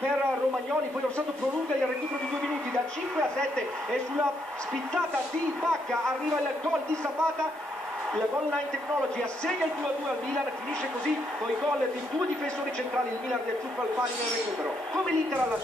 per Romagnoli, poi Orsato prolunga il recupero di due minuti da 5 a 7 e sulla spittata di Bacca arriva il gol di Zapata. Il Goal Line Technology assegna il 2-2 al Milan finisce così con i gol di due difensori centrali il Milan del Ciuffo al pari nel recupero. Come l'Inter alla